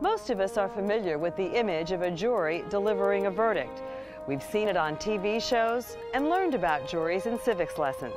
Most of us are familiar with the image of a jury delivering a verdict. We've seen it on TV shows and learned about juries in civics lessons.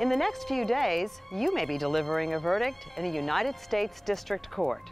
In the next few days, you may be delivering a verdict in a United States District Court.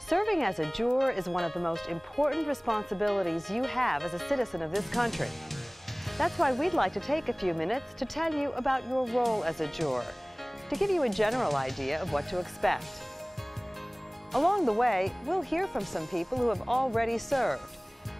Serving as a juror is one of the most important responsibilities you have as a citizen of this country. That's why we'd like to take a few minutes to tell you about your role as a juror, to give you a general idea of what to expect. Along the way, we'll hear from some people who have already served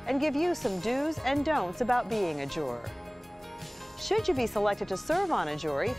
and give you some do's and don'ts about being a juror. Should you be selected to serve on a jury,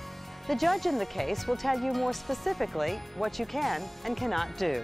the judge in the case will tell you more specifically what you can and cannot do.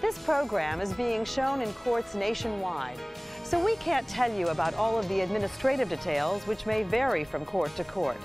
This program is being shown in courts nationwide so we can't tell you about all of the administrative details which may vary from court to court,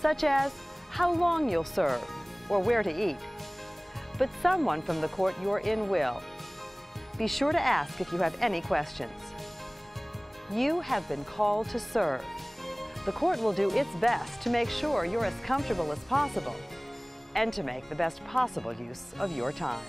such as how long you'll serve or where to eat. But someone from the court you're in will. Be sure to ask if you have any questions. You have been called to serve. The court will do its best to make sure you're as comfortable as possible and to make the best possible use of your time.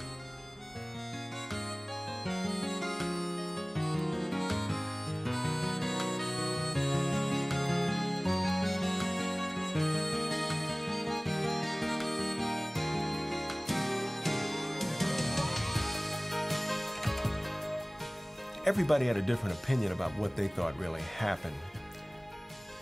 Everybody had a different opinion about what they thought really happened.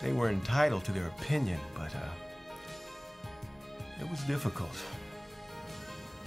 They were entitled to their opinion, but uh, it was difficult.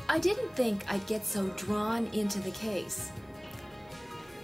I didn't think I'd get so drawn into the case.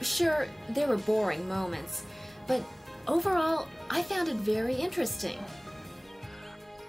Sure, there were boring moments, but overall, I found it very interesting.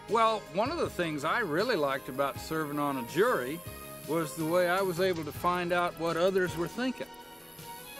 Well, one of the things I really liked about serving on a jury was the way I was able to find out what others were thinking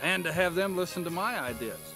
and to have them listen to my ideas.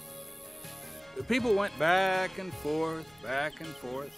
The people went back and forth, back and forth.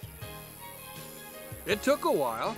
It took a while,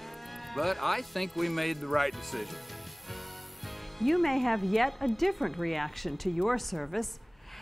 but I think we made the right decision. You may have yet a different reaction to your service.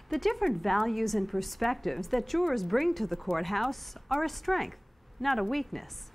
The different values and perspectives that jurors bring to the courthouse are a strength, not a weakness.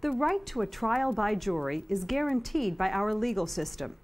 The right to a trial by jury is guaranteed by our legal system.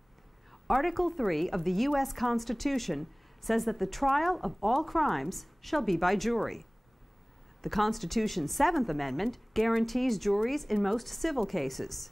Article 3 of the U.S. Constitution says that the trial of all crimes shall be by jury. The Constitution's Seventh Amendment guarantees juries in most civil cases.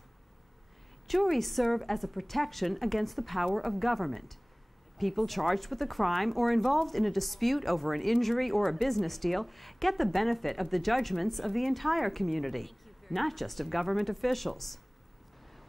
Juries serve as a protection against the power of government. People charged with a crime or involved in a dispute over an injury or a business deal get the benefit of the judgments of the entire community, not just of government officials.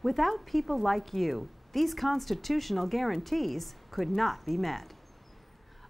Without people like you, these constitutional guarantees could not be met.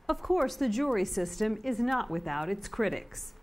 Of course, the jury system is not without its critics.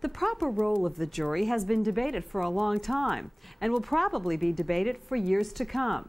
The proper role of the jury has been debated for a long time and will probably be debated for years to come.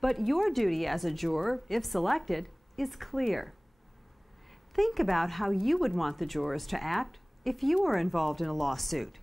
But your duty as a juror, if selected, is clear. Think about how you would want the jurors to act if you were involved in a lawsuit.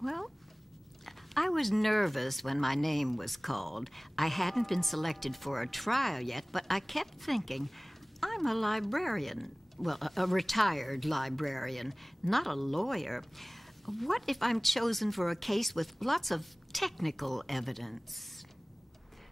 Well, I was nervous when my name was called. I hadn't been selected for a trial yet, but I kept thinking, I'm a librarian. Well, a, a retired librarian, not a lawyer. What if I'm chosen for a case with lots of technical evidence?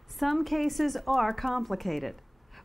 Some cases are complicated.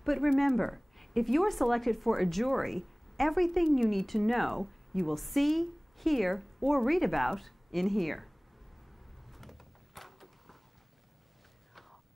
But remember, if you're selected for a jury, everything you need to know you will see, hear, or read about in here.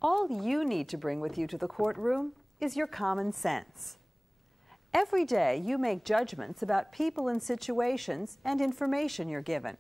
All you need to bring with you to the courtroom is your common sense. Every day you make judgments about people and situations and information you're given.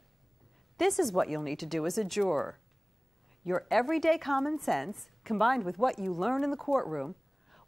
This is what you'll need to do as a juror. Your everyday common sense, combined with what you learn in the courtroom,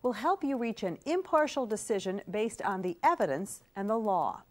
will help you reach an impartial decision based on the evidence and the law.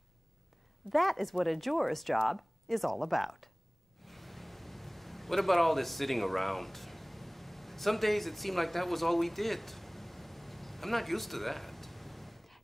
That is what a juror's job is all about. What about all this sitting around? Some days it seemed like that was all we did. I'm not used to that.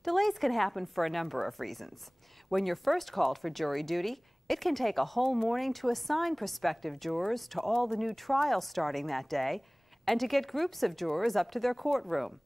Delays can happen for a number of reasons. When you're first called for jury duty, it can take a whole morning to assign prospective jurors to all the new trials starting that day and to get groups of jurors up to their courtroom.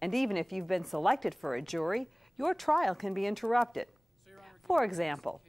And even if you've been selected for a jury, your trial can be interrupted. For example,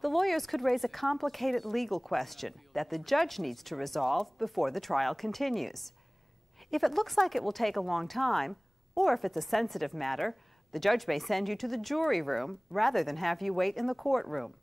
the lawyers could raise a complicated legal question that the judge needs to resolve before the trial continues. If it looks like it will take a long time, or if it's a sensitive matter, the judge may send you to the jury room rather than have you wait in the courtroom.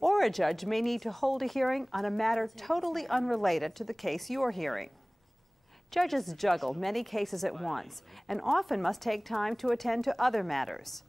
Or a judge may need to hold a hearing on a matter totally unrelated to the case you're hearing. Judges juggle many cases at once and often must take time to attend to other matters.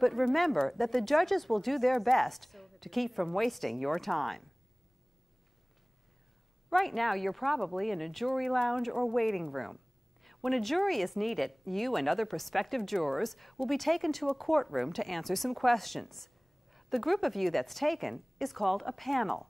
But remember that the judges will do their best to keep from wasting your time. Right now, you're probably in a jury lounge or waiting room. When a jury is needed, you and other prospective jurors will be taken to a courtroom to answer some questions. The group of you that's taken is called a panel.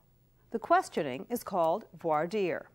The questioning is called voir dire.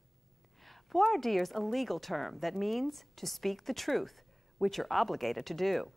Voir dire is a legal term that means to speak the truth, which you're obligated to do.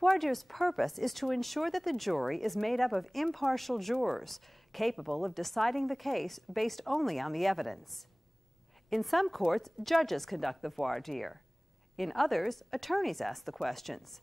Voir dire's purpose is to ensure that the jury is made up of impartial jurors capable of deciding the case based only on the evidence. In some courts, judges conduct the voir dire. In others, attorneys ask the questions.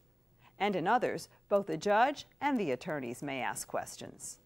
And in others, both the judge and the attorneys may ask questions.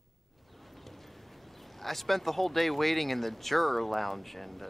I spent the whole day waiting in the juror lounge, and uh,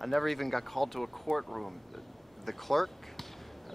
I never even got called to a courtroom. The, the clerk,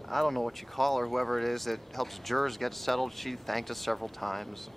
I don't know what you call her, whoever it is that helps jurors get settled, she thanked us several times.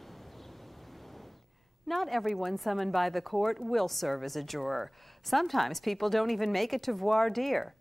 Not everyone summoned by the court will serve as a juror. Sometimes people don't even make it to voir dire.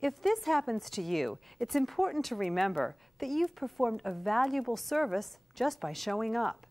If this happens to you, it's important to remember that you've performed a valuable service just by showing up.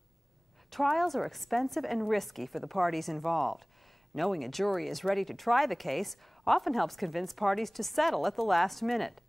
Trials are expensive and risky for the parties involved. Knowing a jury is ready to try the case often helps convince parties to settle at the last minute.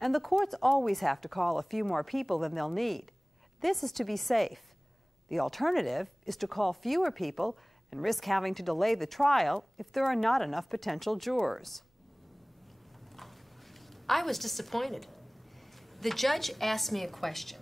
And the courts always have to call a few more people than they'll need. This is to be safe. The alternative is to call fewer people and risk having to delay the trial if there are not enough potential jurors. I was disappointed. The judge asked me a question.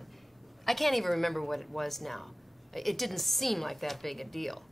I can't even remember what it was now. It didn't seem like that big a deal.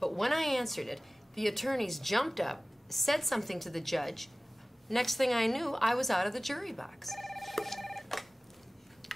But when I answered it, the attorneys jumped up, said something to the judge. Next thing I knew, I was out of the jury box.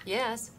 Yes,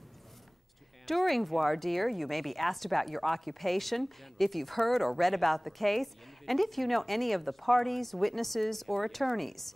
during voir dire, you may be asked about your occupation, if you've heard or read about the case, and if you know any of the parties, witnesses, or attorneys.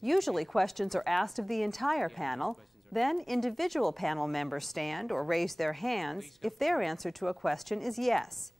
Usually questions are asked of the entire panel, then individual panel members stand or raise their hands if their answer to a question is yes.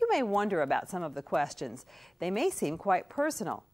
You may wonder about some of the questions. They may seem quite personal.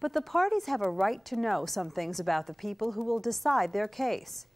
But the parties have a right to know some things about the people who will decide their case.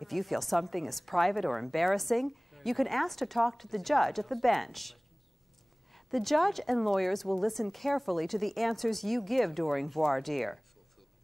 If you feel something is private or embarrassing, you can ask to talk to the judge at the bench. The judge and lawyers will listen carefully to the answers you give during voir dire.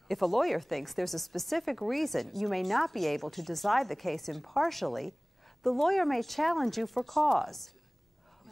If a lawyer thinks there's a specific reason you may not be able to decide the case impartially, the lawyer may challenge you for cause.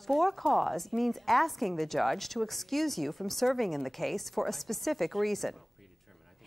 For cause means asking the judge to excuse you from serving in the case for a specific reason.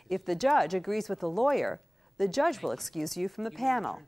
If the judge agrees with the lawyer, the judge will excuse you from the panel.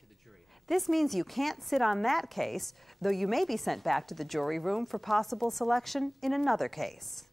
This means you can't sit on that case, though you may be sent back to the jury room for possible selection in another case.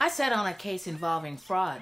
I sat on a case involving fraud,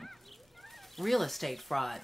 real estate fraud.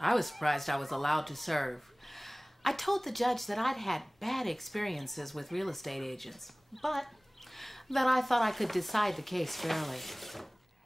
I was surprised I was allowed to serve. I told the judge that I'd had bad experiences with real estate agents, but that I thought I could decide the case fairly.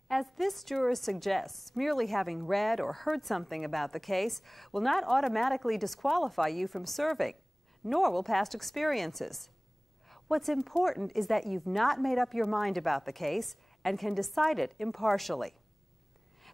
As this juror suggests, merely having read or heard something about the case will not automatically disqualify you from serving, nor will past experiences. What's important is that you've not made up your mind about the case and can decide it impartially.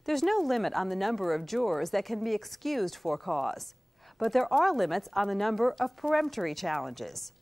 There's no limit on the number of jurors that can be excused for cause, but there are limits on the number of peremptory challenges.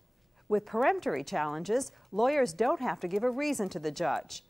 With peremptory challenges, lawyers don't have to give a reason to the judge.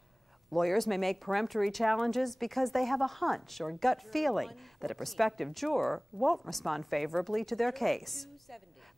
Lawyers may make peremptory challenges because they have a hunch or gut feeling that a prospective juror won't respond favorably to their case.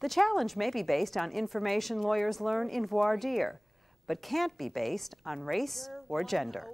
The challenge may be based on information lawyers learn in voir dire, but can't be based on race or gender.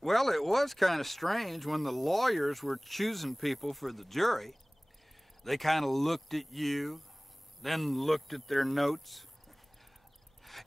Well, it was kind of strange when the lawyers were choosing people for the jury. They kind of looked at you, then looked at their notes,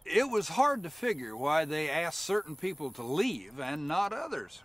it was hard to figure why they asked certain people to leave and not others.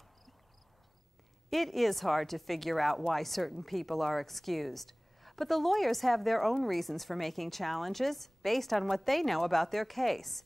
It is hard to figure out why certain people are excused. But the lawyers have their own reasons for making challenges based on what they know about their case.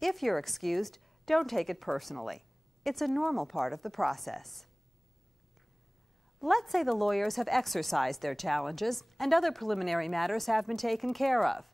If you're excused, don't take it personally. It's a normal part of the process. Let's say the lawyers have exercised their challenges and other preliminary matters have been taken care of,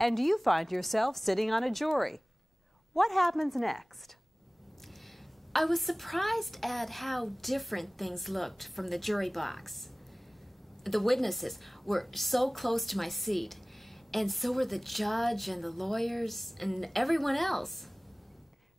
and you find yourself sitting on a jury. What happens next? I was surprised at how different things looked from the jury box. The witnesses were so close to my seat, and so were the judge and the lawyers and everyone else.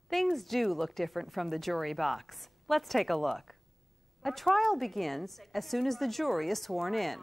Things do look different from the jury box. Let's take a look. A trial begins as soon as the jury is sworn in.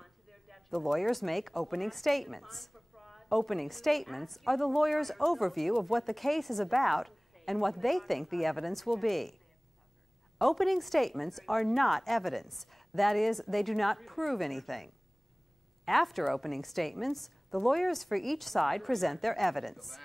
The lawyers make opening statements. Opening statements are the lawyer's overview of what the case is about and what they think the evidence will be. Opening statements are not evidence. That is, they do not prove anything. After opening statements, the lawyers for each side present their evidence.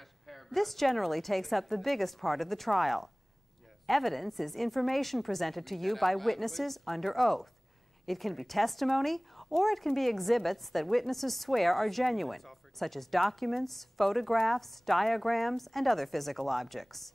This generally takes up the biggest part of the trial. Evidence is information presented to you by witnesses under oath. It can be testimony or it can be exhibits that witnesses swear are genuine, such as documents, photographs, diagrams, and other physical objects.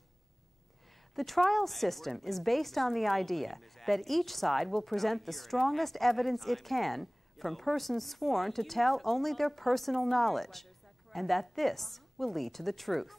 The trial system is based on the idea that each side will present the strongest evidence it can from persons sworn to tell only their personal knowledge, and that this will lead to the truth.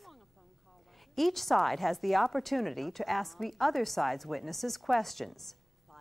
Each side has the opportunity to ask the other side's witnesses questions.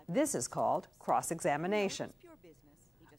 This is called cross-examination.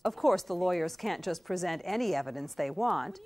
Of course, the lawyers can't just present any evidence they want.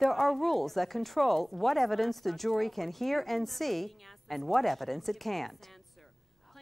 There are rules that control what evidence the jury can hear and see and what evidence it can't.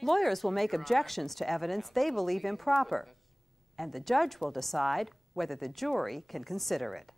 Lawyers will make objections to evidence they believe improper, and the judge will decide whether the jury can consider it.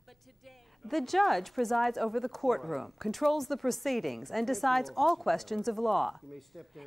The judge presides over the courtroom, controls the proceedings, and decides all questions of law.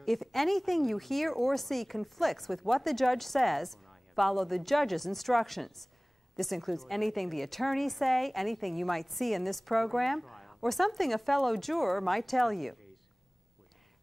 If anything you hear or see conflicts with what the judge says, follow the judge's instructions. This includes anything the attorneys say, anything you might see in this program, or something a fellow juror might tell you.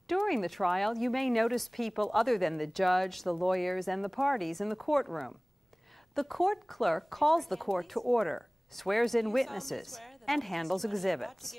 During the trial, you may notice people other than the judge, the lawyers, and the parties in the courtroom. The court clerk calls the court to order swears in witnesses, and handles exhibits.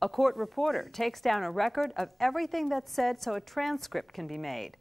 A court reporter takes down a record of everything that's said so a transcript can be made.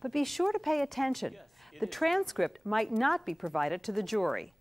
But be sure to pay attention. The transcript might not be provided to the jury.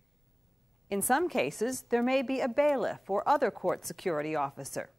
In some cases, there may be a bailiff or other court security officer.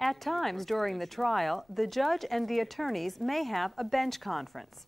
At times during the trial, the judge and the attorneys may have a bench conference.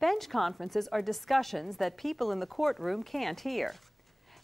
Bench conferences are discussions that people in the courtroom can't hear.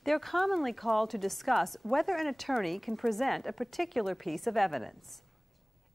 They're commonly called to discuss whether an attorney can present a particular piece of evidence.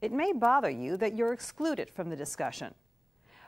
It may bother you that you're excluded from the discussion,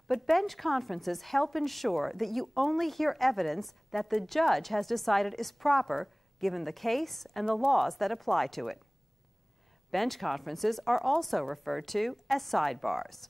but bench conferences help ensure that you only hear evidence that the judge has decided is proper given the case and the laws that apply to it. Bench conferences are also referred to as sidebars.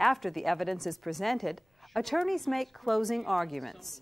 After the evidence is presented, attorneys make closing arguments.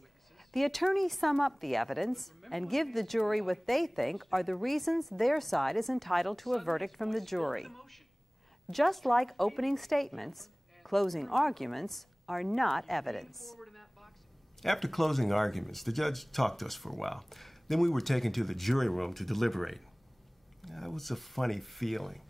The attorneys sum up the evidence and give the jury what they think are the reasons their side is entitled to a verdict from the jury. Just like opening statements, closing arguments are not evidence. After closing arguments, the judge talked to us for a while. Then we were taken to the jury room to deliberate. That was a funny feeling.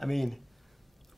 I mean,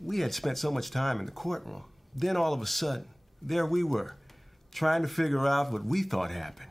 we had spent so much time in the courtroom. Then all of a sudden, there we were, trying to figure out what we thought happened.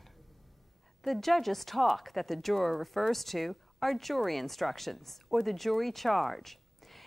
The judge's talk that the juror refers to are jury instructions, or the jury charge.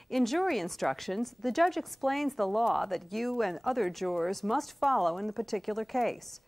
In jury instructions, the judge explains the law that you and other jurors must follow in the particular case.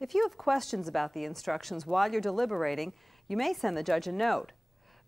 If you have questions about the instructions while you're deliberating, you may send the judge a note.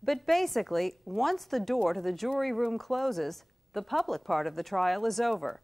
But basically, once the door to the jury room closes, the public part of the trial is over.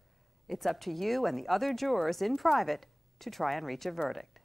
It's up to you and the other jurors in private to try and reach a verdict.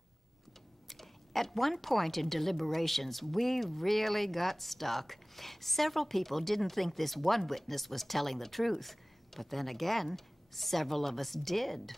At one point in deliberations, we really got stuck. Several people didn't think this one witness was telling the truth, but then again, several of us did.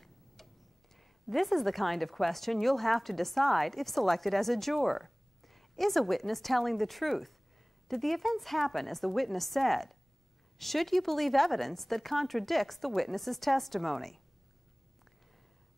This is the kind of question you'll have to decide if selected as a juror. Is a witness telling the truth? Did the events happen as the witness said? Should you believe evidence that contradicts the witness's testimony?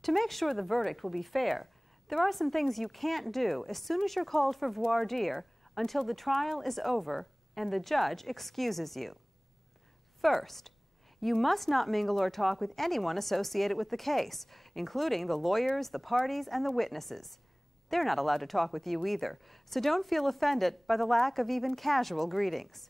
To make sure the verdict will be fair, There are some things you can't do as soon as you're called for voir dire until the trial is over and the judge excuses you. First, you must not mingle or talk with anyone associated with the case, including the lawyers, the parties, and the witnesses. They're not allowed to talk with you either, so don't feel offended by the lack of even casual greetings.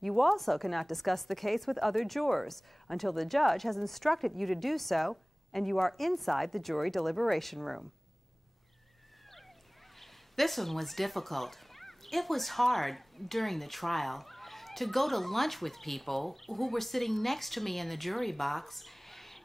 You also cannot discuss the case with other jurors until the judge has instructed you to do so and you are inside the jury deliberation room. This one was difficult. It was hard during the trial to go to lunch with people who were sitting next to me in the jury box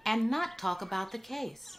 and not talk about the case,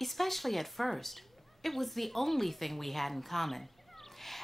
especially at first. It was the only thing we had in common.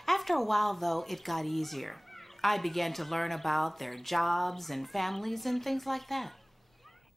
After a while, though, it got easier. I began to learn about their jobs and families and things like that.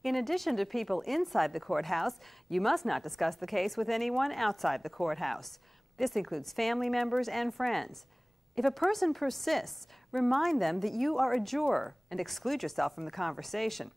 In addition to people inside the courthouse, you must not discuss the case with anyone outside the courthouse. This includes family members and friends. If a person persists, remind them that you are a juror and exclude yourself from the conversation.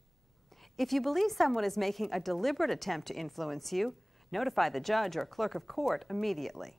If you believe someone is making a deliberate attempt to influence you, notify the judge or clerk of court immediately.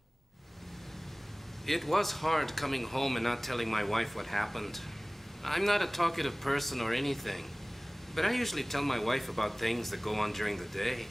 It was hard coming home and not telling my wife what happened. I'm not a talkative person or anything, but I usually tell my wife about things that go on during the day.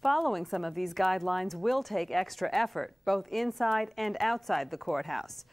Following some of these guidelines will take extra effort, both inside and outside the courthouse.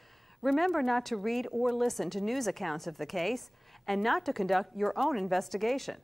Remember not to read or listen to news accounts of the case and not to conduct your own investigation.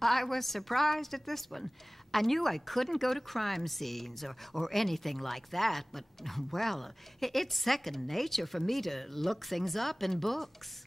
I was surprised at this one. I knew I couldn't go to crime scenes or, or anything like that, but, well, it's second nature for me to look things up in books.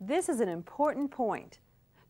This is an important point.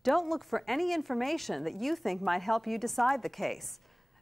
Don't look for any information that you think might help you decide the case.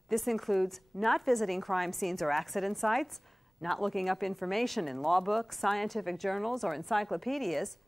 This includes not visiting crime scenes or accident sites, not looking up information in law books, scientific journals, or encyclopedias,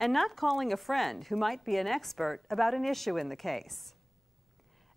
and not calling a friend who might be an expert about an issue in the case.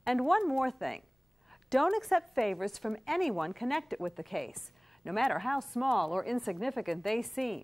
And one more thing don't accept favors from anyone connected with the case, no matter how small or insignificant they seem.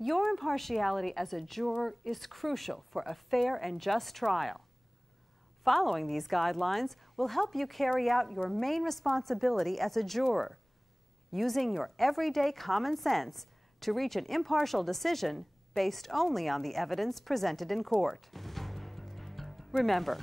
Your impartiality as a juror is crucial for a fair and just trial. Following these guidelines will help you carry out your main responsibility as a juror, using your everyday common sense to reach an impartial decision based only on the evidence presented in court. Remember,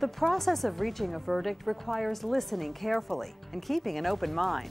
the process of reaching a verdict requires listening carefully and keeping an open mind.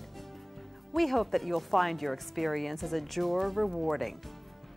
We hope that you'll find your experience as a juror rewarding.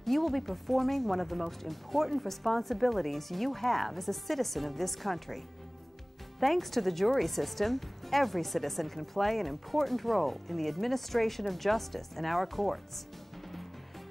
You will be performing one of the most important responsibilities you have as a citizen of this country. Thanks to the jury system, every citizen can play an important role in the administration of justice in our courts.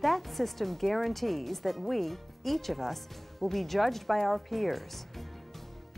That system guarantees that we, each of us, will be judged by our peers.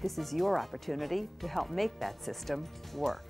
This is your opportunity to help make that system work.